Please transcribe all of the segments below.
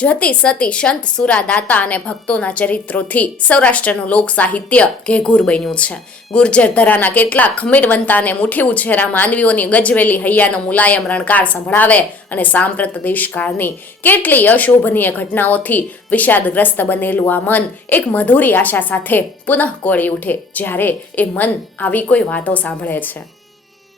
જતી સતી સંત સુરા દાતા અને ભક્તોના ચરિત્રોથી સૌરાષ્ટ્રનું લોક સાહિત્ય ઘેઘૂર બન્યું છે. ગુર્જર ધરાના કેટલાક ખમીરવંતા અને મુઠ્ઠી ઉછેરા માનવીઓની ગજવેલી હૈયાનો મુલાયમ રણકાર સંભળાવે અને સાંપ્રત દેશકાળની કેટલી અશોભનીય ઘટનાઓથી વિષાદગ્રસ્ત બનેલું આ મન એક મધુરી આશા સાથે પુનઃ કોળી ઉઠે જ્યારે એ મન આવી કોઈ વાતો સાંભળે છે.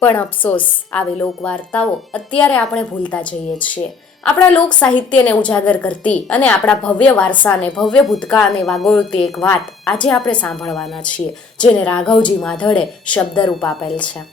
પણ અફસોસ, આવી લોકવાર્તાઓ અત્યારે આપણે ભૂલતા જઈએ છીએ. આપણા લોક સાહિત્યને ઉજાગર કરતી અને આપણા ભવ્ય વારસાને, ભવ્ય ભૂતકાળને વાગોળતી એક વાત આજે આપણે સાંભળવાના છીએ, જેને રાઘવજી માધડે શબ્દરૂપ આપેલ છે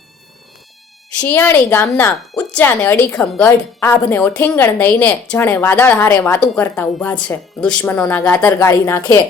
શિયાળી ગામના ઉચ્ચા ને અડીખમ ગઢ, આભને ઓઠીંગણ દઈને જાણે વાદળ હારે વાતું કરતા ઊભા છે દુશ્મનોના ગાતર ગાળી નાખે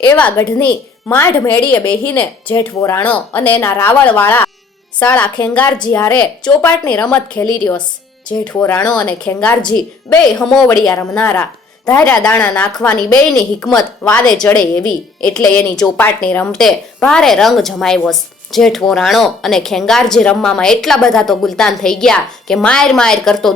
એવા ગઢની માઢ મેળીએ બેહીને જેઠ વોરાણો અને એના રાવળવાળા સાળા ખેંગારજી હારે ચોપાટની રમત ખેલી રહ્યો. જેઠવો રાણો અને ખેંગારજી બે હમોવડિયા રમનારા. ધાર્યા દાણા નાખવાની બેયની હિકમત વાદે ચડે એવી. એટલે એની ચોપાટની રમતે ભારે રંગ જમાવ્યો. જેઠવો રાણો અને ખેંગારજી રમવામાં એટલા બધા તો ગુલતાન થઈ ગયા કે માયર માયર કરતો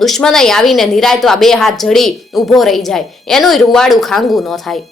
દુશ્મનાઈ આવીને નિરાયતવા બે હાથ જડી ઊભો રહી જાય. એનુંય રૂવાડું ખાંગું ન થાય.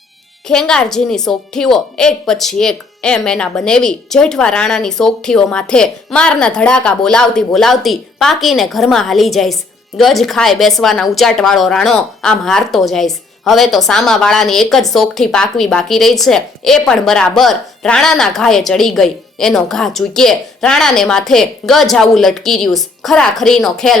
ખેંગારજીની સોગઠીઓ એક પછી એક. એમ એના બનેવી જેઠવા રાણાની સોગઠીઓ માથે મારના ધડાકા બોલાવતી બોલાવતી પાકીને ઘરમાં હાલી જઈશ. ગજ ખાય બેસવાના ઉચાટવાળો રાણો આમ હારતો જઈશ. હવે તો સામાવાળાની એક જ સોગઠી પાકવી બાકી રહી છે. એ પણ બરાબર રાણાના ઘાએ ચડી ગઈ. એનો ઘા ચૂકીએ રાણાને માથે ગજ આવું લટકી રહ્યું ખરાખરીનો ખેલ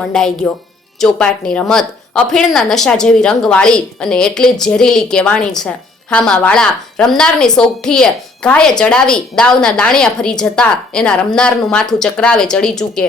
મંડાઈ ગયો. ચોપાટની રમત, અફીણના નશા જેવી રંગવાળી અને એટલી જ ઝેરીલી કેવાણી છે. હામાં વાળા રમનારની સોગઠીએ ઘાયે ચડાવી દાવના દાણિયા ફરી જતા. એના રમનારનું માથું ચક્રાવે ચડી ચૂકે.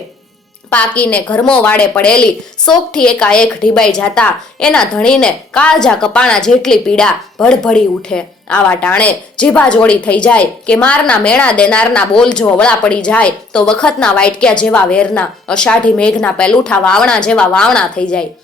પાકીને ઘરમો વાડે પડેલી સોગઠી એકાએક ઢીબાઈ જતા. એના ધણીને કાળજા કપાણા જેટલી પીડા ભડભડી ઉઠે. આવા ટાણે જીભા જોડી થઈ જાય કે મારના મેણા દેનારના બોલ જો અવળા પડી જાય તો વખતના વાઇટક્યા જેવા વેરના, અષાઢી મેઘના પેલુઠા વાવણા જેવા વાવણા થઈ જાય.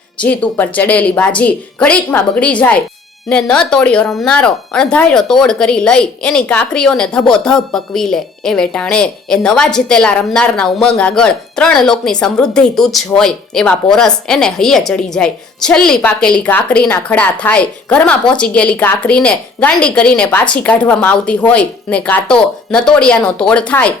જીત ઉપર ચડેલી બાજી ઘડીકમાં બગડી જાય. ને ન તોડ્યો રમનારો અણધાર્યો તોડ કરી લઈ એની કાકરીઓને ધબો ધબ પકવી લે. એ વેટાણે એ નવા જીતેલા રમનારના ઉમંગ આગળ ત્રણ લોકની સમૃદ્ધિ તુચ્છ હોય એવા પોરસ એને હૈયે ચડી જાય. છેલ્લી પાકેલી કાકરીના ખડા થાય, ઘરમાં પહોંચી ગયેલી કાકરીને ગાંડી કરીને પાછી કાઢવામાં આવતી હોય ને કાતો નતોડિયાનો તોડ થાય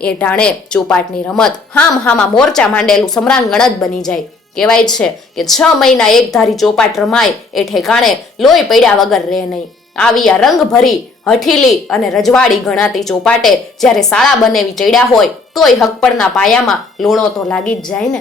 એ ટાણે ચોપાટની રમત હામ હામાં મોરચા માંડેલું સમ્રાંગણ જ બની જાય. કહેવાય છે કે છ મહિના એક ધારી ચોપાટ રમાય એ ઠેકાણે લોહી પડ્યા વગર રહે નહીં. આવી આ રંગ ભરી હઠીલી અને રજવાડી ગણાતી ચોપાટે જ્યારે શાળા બનેવી ચડ્યા હોય, તોય હકપડના પાયામાં લૂણો તો લાગી જ જાય ને.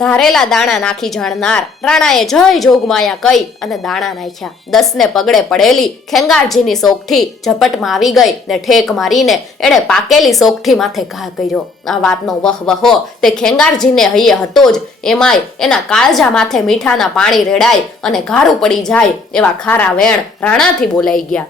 ધારેલા દાણા નાખી જાણનાર. રાણાએ જય જોગમાયા કહી અને દાણા નાખ્યા. દસને પગડે પડેલી ખેંગારજીની સોગઠી ઝપટમાં આવી ગઈ ને ઠેક મારીને એણે પાકેલી સોગઠી માથે ઘા કર્યો. આ વાતનો વહ વહો તે ખેંગારજીને હૈયે હતો જ. એમાંય એના કાળજા માથે મીઠાના પાણી રેડાય અને ઘારું પડી જાય એવા ખારા વેણ રાણાથી બોલાઈ ગયા.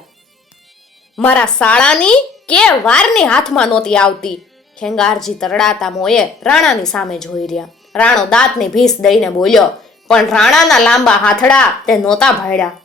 મારા શાળાની કે વારની હાથમાં નહોતી આવતી? ખેંગારજી તરડાતા મોએ રાણાની સામે જોઈ રહ્યા. રાણો દાંતની ભીસ દઈને બોલ્યો, પણ રાણાના લાંબા હાથડા તે નહોતા ભાડ્યા.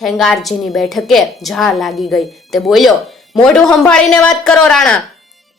ખેંગારજીની બેઠકે ઝા લાગી ગઈ. તે બોલ્યો, મોઢું સંભાળીને વાત કરો રાણા.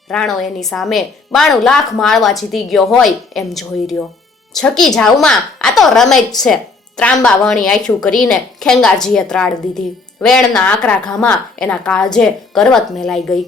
રાણો એની સામે બાણું લાખ માળવા જીતી ગયો હોય એમ જોઈ રહ્યો. છકી જાવમાં આ તો રમે જ છે. ત્રાંબા વણી આંખ્યું કરીને ખેંગારજીએ ત્રાડ દીધી. વેણના આકરા ઘામાં એના કાળજે કરવત મેલાઈ ગઈ.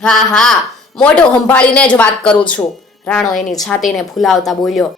હા હા, મોઢું સંભાળીને જ વાત કરું છું. રાણો એની છાતીને ફૂલાવતા બોલ્યો,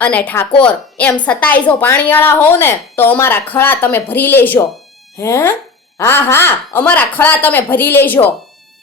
અને ઠાકોર, એમ સતાય જો પાણીવાળા હોવ ને, તો અમારા ખળા તમે ભરી લેજો. હે? હા હા, અમારા ખળા તમે ભરી લેજો.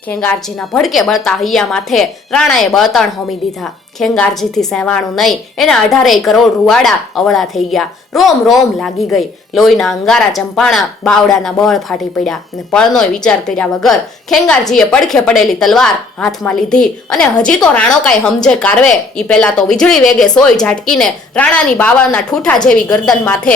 ખેંગારજીના ભડકે બળતા હૈયા માથે રાણાએ બળતણ હોમી દીધા. ખેંગારજીથી સહેવાણું નહીં, એના અઢારેય કરોડ રૂવાડા અવળા થઈ ગયા. રોમ રોમ લાગી ગઈ. લોહીના અંગારા, ચંપાણા બાવડાના બળ ફાટી પડ્યા અને પળનોય વિચાર કર્યા વગર ખેંગારજીએ પડખે પડેલી તલવાર હાથમાં લીધી અને હજી તો રાણો કાંઈ સમજે કારવે. એ પહેલા તો વીજળી વેગે સોય ઝાટકીને રાણાની બાવળના ઠૂઠા જેવી ગરદન માથે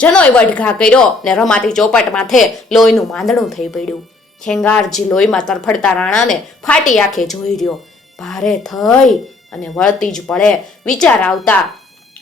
જનોય વઢઘા કર્યો ને રમાતી ચોપટ માથે લોહીનું માંદણું થઈ પડ્યું. ખેંગારજી લોહીમાં તરફડતા રાણાને ફાટી આંખે જોઈ રહ્યો. ભારે થઈ અને વળતી જ પડે વિચાર આવતા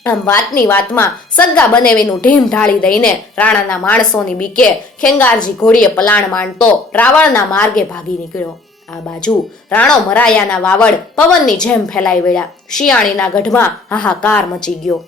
આમ વાતની વાતમાં સગા બનેવીનું ઢીમ ઢાળી દઈને રાણાના માણસોની બીકે ખેંગારજી ઘોડીએ પલાણ માંડતો રાવણના માર્ગે ભાગી નીકળ્યો. આ બાજુ રાણો મરાયાના વાવડ પવનની જેમ ફેલાઈ વળ્યા. શિયાળીના ગઢમાં હાહાકાર મચી ગયો.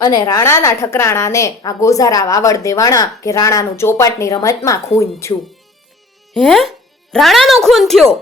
અને રાણાના ઠકરાણાને આ ગોઝારા વાવડ દેવાણા કે રાણાનું ચોપાટની રમતમાં ખૂન થયું. હે? રાણાનો ખૂન થયો?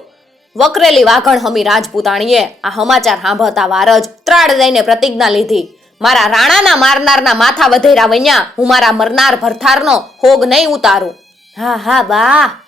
વકરેલી વાઘણ હમી રાજપૂતાણીએ આ સમાચાર સાંભળતા વાર જ ત્રાડ દઈને પ્રતિજ્ઞા લીધી. મારા રાણાના મારનારના માથા વધેરા વન્યા હું મારા મરનાર ભરથારનો હોગ નહીં ઉતારું. હા હા, બા.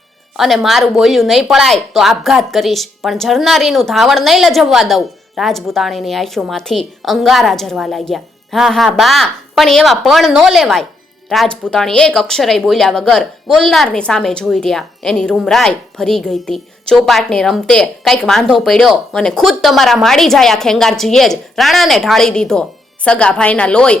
અને મારું બોલ્યું નહીં પડાય તો આપઘાત કરીશ, પણ ઝરનારીનું ધાવણ નહીં લજવવા દઉં. રાજપૂતાણીની આંખોમાંથી અંગારા ઝરવા લાગ્યા. હા હા, બા, પણ એવા પણ ન લેવાય. રાજપૂતાણી એક અક્ષરય બોલ્યા વગર બોલનારની સામે જોઈ રહ્યા. એની રૂમરાય ફરી ગઈ હતી. ચોપાટની રમતે કંઈક વાંધો પડ્યો અને ખુદ તમારા માડી જાયા ખેંગારજીએ જ રાણાને ઢાળી દીધો. સગા ભાઈના લોહી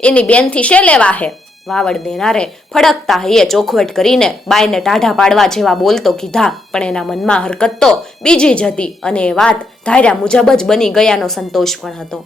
એની બેનથી શે લેવા હે? વાવડ દેનારે ફડકતા હૈયે ચોખવટ કરીને બાઈને ટાઢા પાડવા જેવા બોલતો કીધા. પણ એના મનમાં હરકત તો બીજી જ હતી અને એ વાત ધાર્યા મુજબ જ બની ગયાનો સંતોષ પણ હતો.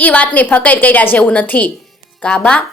એ વાતની ફકર કર્યા જેવું નથી. કાબા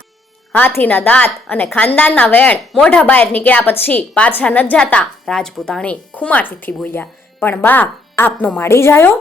હાથીના દાંત અને ખાનદાનના વેણ મોઢા બહાર નીકળ્યા પછી પાછા ન જાતા રાજપૂતાણી ખુમારથી બોલ્યા, પણ બા, આપનો માડી જાયો?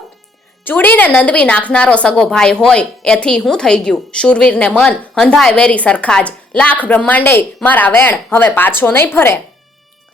ચૂડીને નંદવી નાખનારો સગો ભાઈ હોય એથી હું થઈ ગયું. શૂરવીરને મન હંધાય વેરી સરખા જ. લાખ બ્રહ્માંડે મારા વેણ હવે પાછો નહીં ફરે.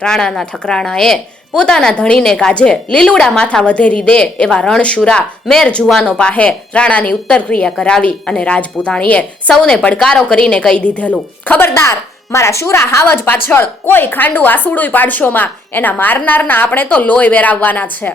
રાણાના ઠકરાણાએ પોતાના ધણીને કાજે લીલુડા માથા વધેરી દે એવા રણશુરા મેર જુવાનો પાહે રાણાની ઉત્તર ક્રિયા કરાવી અને રાજપૂતાણીએ સૌને પડકારો કરીને કહી દીધેલું. ખબરદાર, મારા શુરા હાવજ પાછળ. કોઈ ખાંડું આસુડું પાડશોમાં એના મારનારના આપણે તો લોહી વેરાવવાના છે.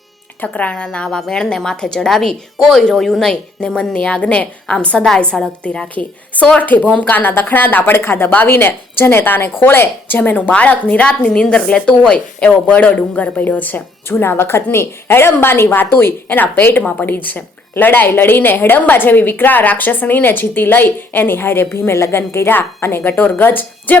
ઠકરાણાના આવા વેણને માથે ચડાવી કોઈ રોયું નહીં ને મનની આગને આમ સદાય સળગતી રાખી. સોરઠી ભોમકાના દખણાદા પડખા દબાવીને જનેતાને ખોળે જેમ એનું બાળક નિરાતની નીંદર લેતું હોય એવો બળો ડુંગર પડ્યો છે. જૂના વખતની હેડંબાની વાતુય એના પેટમાં પડી છે. લડાઈ લડીને હેડંબા જેવી વિકરાળ રાક્ષસણીને જીતી લઈ એની હારે ભીમે લગ્ન કર્યા અને ગટોર ગજ જે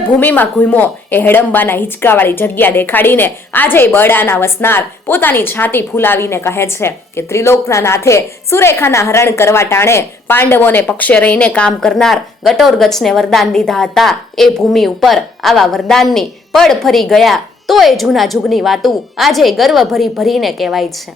ભૂમિમાં ઘૂમ્યો, એ હેડંબાના હિંચકાવાળી જગ્યા દેખાડીને આજે બરડાના વસનાર પોતાની છાતી ફૂલાવીને કહે છે કે ત્રિલોકના નાથે સુરેખાના હરણ કરવા ટાણે પાંડવોને પક્ષે રહીને કામ કરનાર ગટોર ગજને વરદાન દીધા હતા. એ ભૂમિ ઉપર આવા વરદાનની પડ ફરી ગયા. તો એ જૂના જુગની વાતું આજે ગર્વ ભરી ભરીને કહેવાય છે.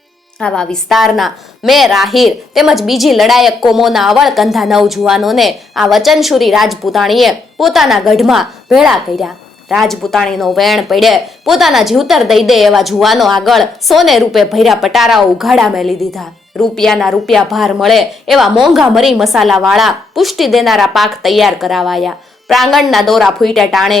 આવા વિસ્તારના મેં રાહિર તેમજ બીજી લડાયક કોમોના અવળ કંધા નવ જુવાનોને આ વચનશુરી રાજપૂતાણીએ પોતાના ગઢમાં ભેળા કર્યા. રાજપૂતાણીનો વેણ પડે, પોતાના જીવતર દઈ દે એવા જુવાનો આગળ સોને રૂપે ભૈરા પટારાઓ ઉઘાડા મેલી દીધા. રૂપિયાના રૂપિયા ભાર મળે એવા મોંઘા મરી મસાલાવાળા પુષ્ટિ દેનારા પાક તૈયાર કરાવાયા. પ્રાંગણના દોરા ફૂટ્યા ટાણે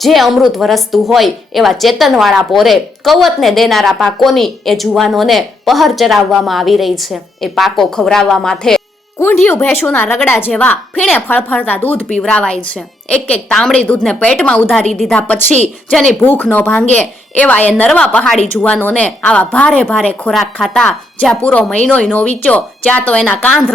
જે અમૃત વરસતું હોય એવા ચેતનવાળા પોરે કવતને દેનારા પાકોની એ જુવાનોને પહર ચરાવવામાં આવી રહી છે. એ પાકો ખવડાવવા માથે કુંઢિયું ભેંસોના રગડા જેવા ફીણે ફળફળતા દૂધ પીવરાવાય છે. એક એક તાંબડી દૂધને પેટમાં ઉધારી દીધા પછી જેની ભૂખ ન ભાંગે એવા એ નરવા પહાડી જુવાનોને આવા ભારે ભારે ખોરાક ખાતા જ્યાં પૂરો મહિનોય નો વીચ્યો જ્યાં તો એના કાંધ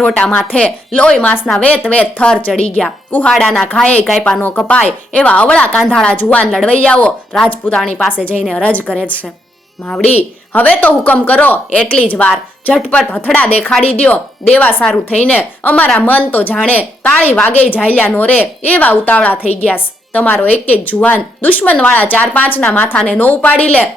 રોટા માથે લોહી માંસના વેત વેત થર ચડી ગયા. કુહાડાના ઘાયે કાયપા નો કપાય એવા અવળા કાંધાળા જુવાન લડવૈયાઓ રાજપૂતાણી પાસે જઈને અરજ કરે છે. માવડી, હવે તો હુકમ કરો, એટલી જ વાર. ઝટપટ હથડા દેખાડી દો દેવા સારું થઈને અમારા મન તો જાણે તાળી વાગે જાયલ્યા નો એવા ઉતાવળા થઈ ગયા તમારો એક એક જુવાન દુશ્મનવાળા ચાર પાંચના માથાને નો ઉપાડી લે,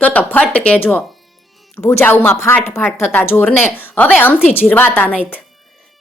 તો તો ફટ કેજો ભુજાઉમાં ફાટ ફાટ થતા જોરને હવે અમથી જીરવાતા નહીં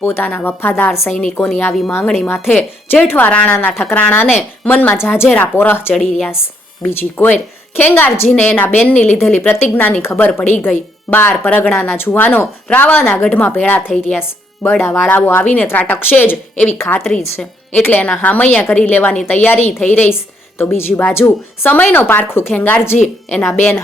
પોતાના વફાદાર સૈનિકોની આવી માંગણી માથે જેઠવા રાણાના ઠકરાણાને મનમાં જાજેરા પોરહ ચડી રહ્યા બીજી કોઈ ખેંગારજીને એના બેનની લીધેલી પ્રતિજ્ઞાની ખબર પડી ગઈ. બાર પરગણાના જુવાનો રાવાના ગઢમાં ભેળા થઈ રહ્યા છે. બડા વાળાઓ આવીને ત્રાટકશે જ એવી ખાતરી છે. એટલે એના હામૈયા કરી લેવાની તૈયારી થઈ રહી તો બીજી બાજુ સમયનો પારખું ખેંગારજી એના બેન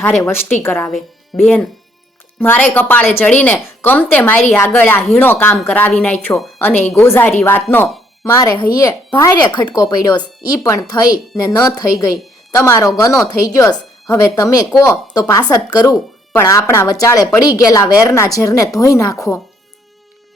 હારે વષ્ટી કરાવે. બેન, મારે કપાળે ચડીને કમતે મારી આગળ આ હીણો કામ કરાવી નાખ્યો અને એ ગોઝારી વાતનો મારે હૈયે ભારે ખટકો પડ્યો. ઈ પણ થઈ ને ન થઈ ગઈ. તમારો ગનો થઈ ગયો હવે તમે કહો તો પાસ જ કરું. પણ આપણા વચાળે પડી ગયેલા વેરના ઝેરને ધોઈ નાખો.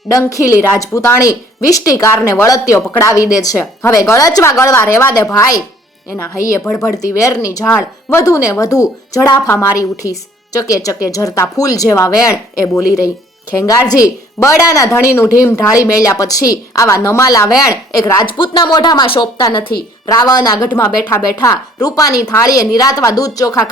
ડંખીલી રાજપૂતાણી વિષ્ટિકારને વળત્યો પકડાવી દે છે. હવે ગળચવા ગળવા રહેવા દે ભાઈ. એના હૈયે ભડભડતી વેરની ઝાડ વધુ ને વધુ જડાફા મારી ઉઠીશ. ચકે ચકે ઝરતા ફૂલ જેવા વેણ એ બોલી રહી. ખેંગારજી, બડાના ધણીનું ઢીમ ઢાળી મેળ્યા પછી આવા નમાલા વેણ એક રાજપૂતના મોઢામાં શોભતા નથી. રાવણના ગઢમાં બેઠા બેઠા રૂપાની થાળીએ નિરાતવા દૂધ ચોખા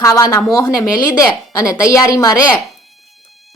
ખાવાના મોહને મેલી દે અને તૈયારીમાં રે.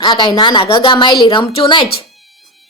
આ કાંઈ નાના ગગા માયલી રમચું નહીં જ.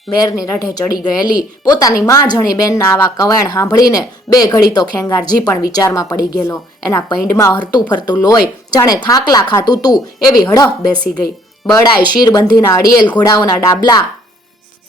મેરની રઢે ચડી ગયેલી પોતાની માં જણી બેનના આવા કવાણ સાંભળીને બે ઘડી તો ખેંગારજી પણ વિચારમાં પડી ગયેલો. એના પૈંડમાં હરતું ફરતું લોહી, જાણે થાકલા ખાતું તું એવી હડફ બેસી ગઈ. બળાય શીરબંધીના અડિયેલ ઘોડાઓના ડાબલા.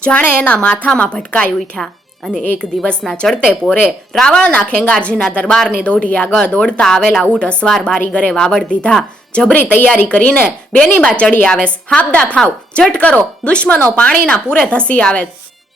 જાણે એના માથામાં ભટકાઈ ઉઠ્યા અને એક દિવસના ચડતે પોરે રાવણના ખેંગારજીના દરબારની દોઢી આગળ દોડતા આવેલા ઊંટ અસવાર બારીગરે વાવડ દીધા. જબરી તૈયારી કરીને બેની બા ચડી આવે. હાબદા થાવ, જટ કરો, દુશ્મનો પાણીના પૂરે ધસી આવે.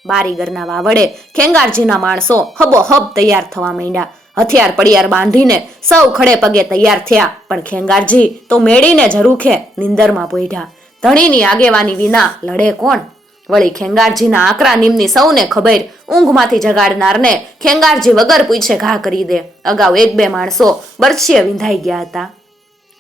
બારીગરના વાવડે ખેંગારજીના માણસો હબો હબ તૈયાર થવા માંડ્યા. હથિયાર પડિયાર બાંધીને સૌ ખડે પગે તૈયાર થયા. પણ ખેંગારજી તો મેળીને જરૂખે નિંદરમાં પોઈઢા ધણીની આગેવાની વિના લડે કોણ? વળી ખેંગારજીના આકરા નિમની સૌને ખબર, ઊંઘમાંથી જગાડનારને ખેંગારજી વગર પૂછે ઘા કરી દે. અગાઉ એક બે માણસો બરછીએ વિંધાઈ ગયા હતા.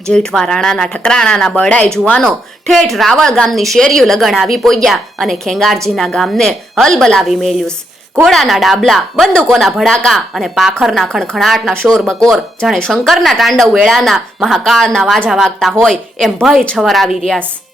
જેઠવા રાણાના ઠકરાણાના બળાઈ જુવાનો ઠેઠ રાવળ ગામની શેરીઓ લગણ આવી પોગ્યા અને ખેંગારજીના ગામને હલબલાવી મેલ્યુસ. ઘોડાના ડાબલા, બંદૂકોના ભડાકા અને પાખરના ખણખણાટના શોર બકોર જાણે શંકરના તાંડવ વેળાના મહાકાળના વાજા વાગતા હોય એમ ભય છવરાવી રહ્યાસ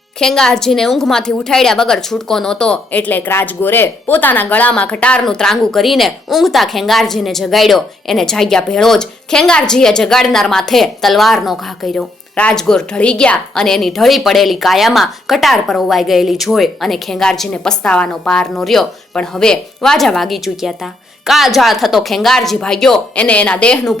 ખેંગારજીને ઊંઘમાંથી ઉઠાડ્યા વગર છૂટકો નહોતો. એટલે રાજગોરે પોતાના ગળામાં કટારનું ત્રાંગું કરીને ઊંઘતા ખેંગારજીને જગાડ્યો. એને જાગ્યા ભેળો જ ખેંગારજીએ જગાડનાર માથે તલવારનો ઘા કર્યો. રાજગોર ઢળી ગયા અને એની ઢળી પડેલી કાયામાં કટાર પરોવાઈ ગયેલી જોઈ અને ખેંગારજીને પસ્તાવાનો પાર નો રહ્યો પણ હવે વાજા વાગી ચૂક્યા હતા. કાળઝાળ થતો ખેંગારજી ભાગ્યો. એને એના દેહનું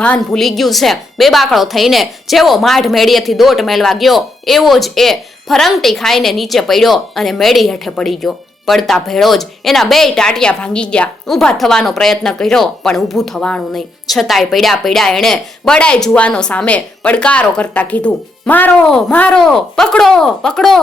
ભાન ભૂલી ગયું છે. બેબાકળો થઈને જેવો માઢ મેળીએથી દોટ મેળવા ગયો. એવો જ એ ફરંગટી ખાઈને નીચે પડ્યો અને મેળી હેઠે પડી ગયો. પડતા ભેળો જ એના બે ટાટિયા ભાંગી ગયા. ઊભા થવાનો પ્રયત્ન કર્યો, પણ ઊભું થવાનું નહીં. છતાંય પડ્યા પડ્યા એણે બડાય જુવાનો સામે પડકારો કરતા કીધું, મારો મારો, પકડો પકડો.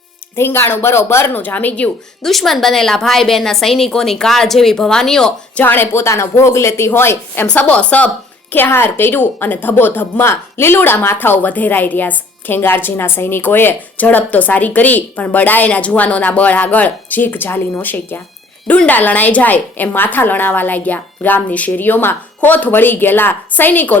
ધીંગાણું બરોબરનું જામી ગયું. દુશ્મન બનેલા ભાઈ બહેનના સૈનિકોની કાળ જેવી ભવાનીઓ જાણે પોતાનો ભોગ લેતી હોય એમ સબો સબ ખેહાર કર્યું અને ધબો ધબમાં લીલુડા માથાઓ વધેરાઈ રહ્યા છે. ખેંગારજીના સૈનિકોએ ઝડપ તો સારી કરી, પણ બડાયેના જુવાનોના બળ આગળ જીગ ઝાલી નો શેક્યા. ડુંડા લણાઈ જાય એમ માથા લણાવા લાગ્યા. ગામની શેરીઓમાં હોથ વળી ગયેલા સૈનિકો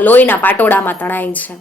લોહીના પાટોડામાં તણાઈ છે.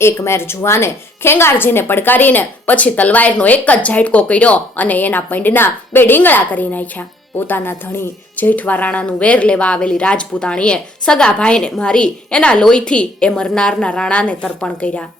એક મેર જુવાને ખેંગારજીને પડકારીને પછી તલવારનો એક જ ઝાટકો કર્યો અને એના પંડના બે ડીંગળા કરી નાખ્યા. પોતાના ધણી જેઠવા વેર લેવા આવેલી રાજપૂતાણીએ સગા ભાઈને મારી એના લોહીથી એ મરનારના રાણાને તર્પણ કર્યા.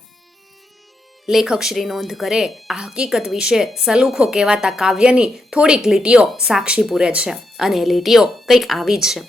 લેખક શ્રી નોંધ કરે, આ હકીકત વિશે સલુખો કહેવાતા કાવ્યની થોડીક લીટીઓ સાક્ષી પૂરે છે અને લીટીઓ કંઈક આવી જ છે.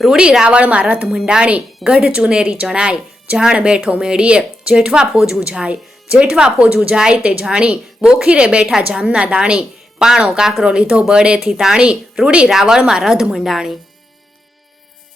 રૂડી રાવળમાં રથ મંડાણી, ગઢ ચુનેરી ચણાય જાણ બેઠો મેળીએ, જેઠવા ફોજું જાય. જેઠવા ફોજું જાય તે જાણી બોખીરે બેઠા જામના દાણી પાણો કાકરો લીધો બળેથી તાણી, રૂડી રાવળમાં રધ મંડાણી.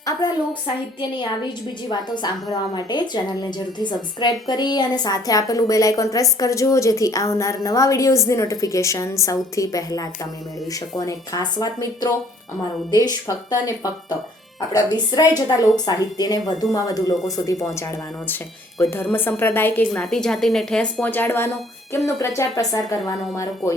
આપણા લોક સાહિત્યની આવી જ બીજી વાતો સાંભળવા માટે ચેનલને જરૂરથી સબસ્ક્રાઇબ કરી અને સાથે આપેલું બેલ આઇકોન પ્રેસ કરજો, જેથી આવનાર નવા વિડીયોઝની નોટિફિકેશન સૌથી પહેલાં તમે મેળવી શકો. અને ખાસ વાત મિત્રો, અમારો ઉદ્દેશ ફક્ત અને ફક્ત આપણા વિસરાઈ જતા લોક સાહિત્યને વધુમાં વધુ લોકો સુધી પહોંચાડવાનો છે. કોઈ ધર્મ સંપ્રદાય કે જ્ઞાતિ જાતિને ઠેસ પહોંચાડવાનો કે એમનો પ્રચાર પ્રસાર કરવાનો અમારો કોઈ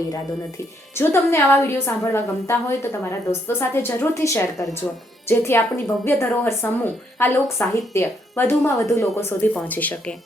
ઈરાદો નથી. જો તમને આવા વીડિયો સાંભળવા ગમતા હોય તો તમારા દોસ્તો સાથે જરૂરથી શેર કરજો. જેથી આપણી ભવ્ય ધરોહર સમૂહ આ લોક સાહિત્ય વધુમાં વધુ લોકો સુધી પહોંચી શકે.